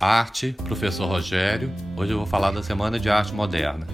Arte, professor Rogério. Hoje eu vou falar da Semana de Arte Moderna.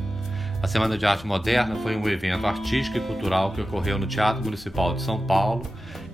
A Semana de Arte Moderna foi um evento artístico e cultural que ocorreu no Teatro Municipal de São Paulo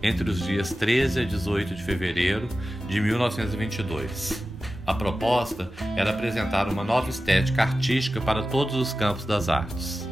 entre os dias 13 a 18 de fevereiro de 1922. A proposta era apresentar uma nova estética artística para todos os campos das artes.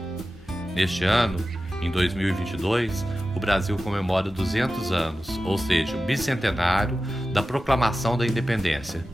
Neste ano, em 2022, o Brasil comemora 200 anos, ou seja, o bicentenário da proclamação da independência,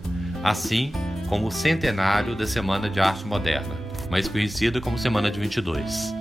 assim como o centenário da Semana de Arte Moderna, mais conhecida como Semana de 22.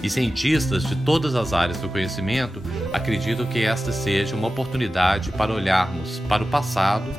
E cientistas de todas as áreas do conhecimento acreditam que esta seja uma oportunidade para olharmos para o passado,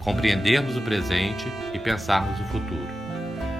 compreendermos o presente e pensarmos o futuro.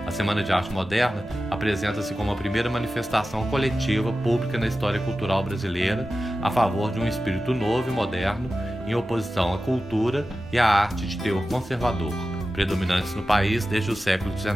A Semana de Arte Moderna apresenta-se como a primeira manifestação coletiva pública na história cultural brasileira a favor de um espírito novo e moderno em oposição à cultura e à arte de teor conservador, predominantes no país desde o século XIX.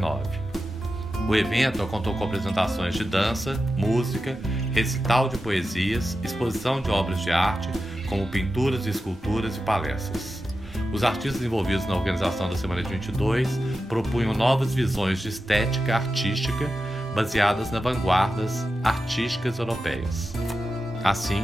O evento contou com apresentações de dança, música, recital de poesias, exposição de obras de arte, como pinturas, esculturas e palestras. Os artistas envolvidos na organização da Semana de 22 propunham novas visões de estética artística baseadas nas vanguardas artísticas europeias. Assim,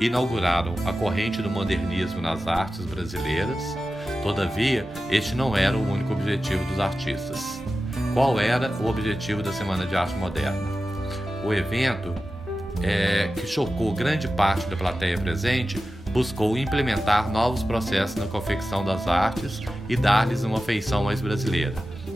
inauguraram a corrente do modernismo nas artes brasileiras. Todavia, este não era o único objetivo dos artistas. Qual era o objetivo da Semana de Arte Moderna? O evento, é, que chocou grande parte da plateia presente, buscou implementar novos processos na confecção das artes e dar-lhes uma feição mais brasileira.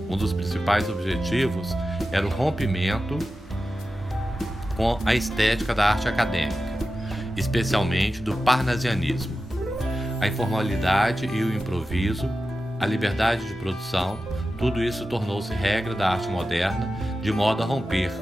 Um dos principais objetivos era o rompimento com a estética da arte acadêmica, especialmente do parnasianismo. A informalidade e o improviso, a liberdade de produção, tudo isso tornou-se regra da arte moderna, de modo a romper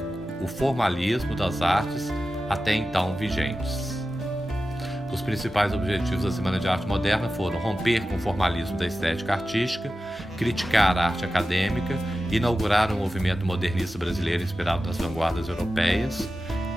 o formalismo das artes até então vigentes. Os principais objetivos da Semana de Arte Moderna foram romper com o formalismo da estética artística, criticar a arte acadêmica, inaugurar um movimento modernista brasileiro inspirado nas vanguardas europeias,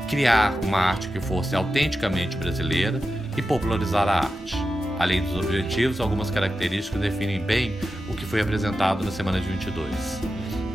criar uma arte que fosse autenticamente brasileira e popularizar a arte. Além dos objetivos, algumas características definem bem o que foi apresentado na Semana de 22.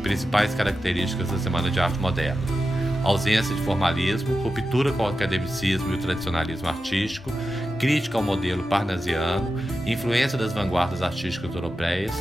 Principais características da Semana de Arte Moderna ausência de formalismo, ruptura com o academicismo e o tradicionalismo artístico, crítica ao modelo parnasiano, influência das vanguardas artísticas europeias,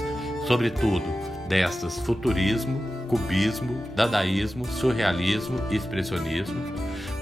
sobretudo destas futurismo, cubismo, dadaísmo, surrealismo e expressionismo,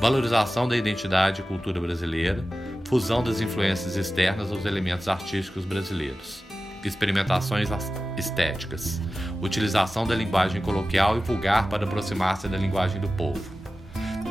valorização da identidade e cultura brasileira, fusão das influências externas aos elementos artísticos brasileiros experimentações estéticas, utilização da linguagem coloquial e vulgar para aproximar-se da linguagem do povo,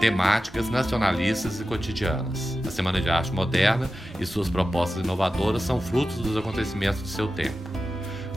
temáticas nacionalistas e cotidianas. A Semana de Arte Moderna e suas propostas inovadoras são frutos dos acontecimentos do seu tempo.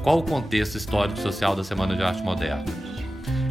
Qual o contexto histórico e social da Semana de Arte Moderna?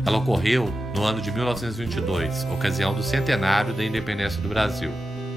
Ela ocorreu no ano de 1922, ocasião do centenário da independência do Brasil,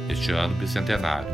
este ano bicentenário.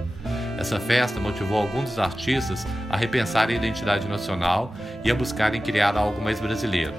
Essa festa motivou alguns dos artistas a repensarem a identidade nacional e a buscarem criar algo mais brasileiro.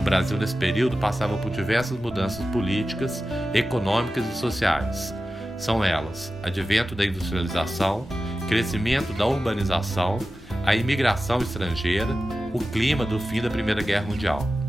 O Brasil, nesse período, passava por diversas mudanças políticas, econômicas e sociais. São elas: advento da industrialização, crescimento da urbanização, a imigração estrangeira, o clima do fim da Primeira Guerra Mundial.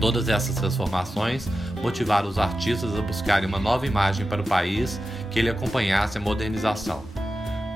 Todas essas transformações motivaram os artistas a buscarem uma nova imagem para o país que ele acompanhasse a modernização.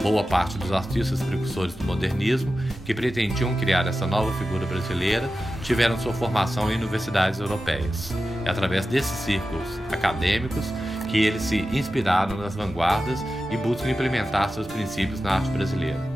Boa parte dos artistas precursores do modernismo, que pretendiam criar essa nova figura brasileira, tiveram sua formação em universidades europeias. É através desses círculos acadêmicos que eles se inspiraram nas vanguardas e buscam implementar seus princípios na arte brasileira.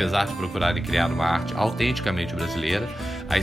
Apesar de procurarem criar uma arte autenticamente brasileira, a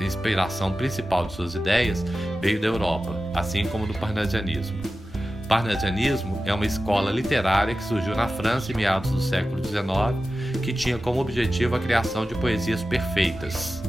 inspiração principal de suas ideias veio da Europa, assim como do parnasianismo. Parnasianismo é uma escola literária que surgiu na França em meados do século XIX, que tinha como objetivo a criação de poesias perfeitas,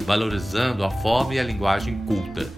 valorizando a forma e a linguagem culta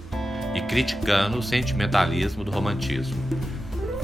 e criticando o sentimentalismo do romantismo.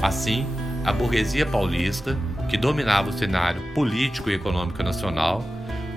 Assim, a burguesia paulista, que dominava o cenário político e econômico nacional,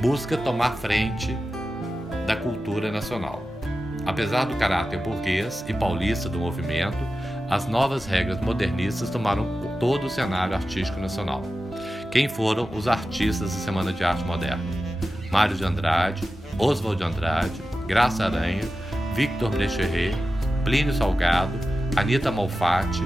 busca tomar frente da cultura nacional. Apesar do caráter burguês e paulista do movimento, as novas regras modernistas tomaram todo o cenário artístico nacional. Quem foram os artistas da Semana de Arte Moderna? Mário de Andrade, Oswald de Andrade, Graça Aranha, Victor Brecheret, Plínio Salgado, Anita Malfatti,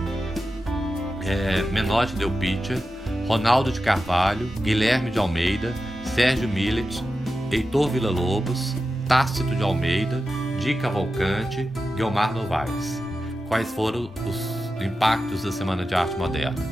é, Menotti Del Pitcher, Ronaldo de Carvalho, Guilherme de Almeida, Sérgio Millet, Heitor Villa-Lobos, Tácito de Almeida, Di Cavalcante, Guilmar Novaes. Quais foram os impactos da Semana de Arte Moderna?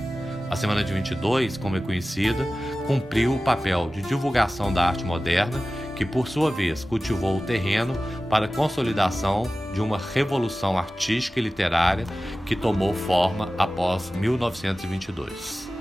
A Semana de 22, como é conhecida, cumpriu o papel de divulgação da arte moderna, que por sua vez cultivou o terreno para a consolidação de uma revolução artística e literária que tomou forma após 1922.